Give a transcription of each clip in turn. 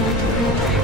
Hey.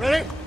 Ready?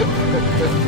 Yeah.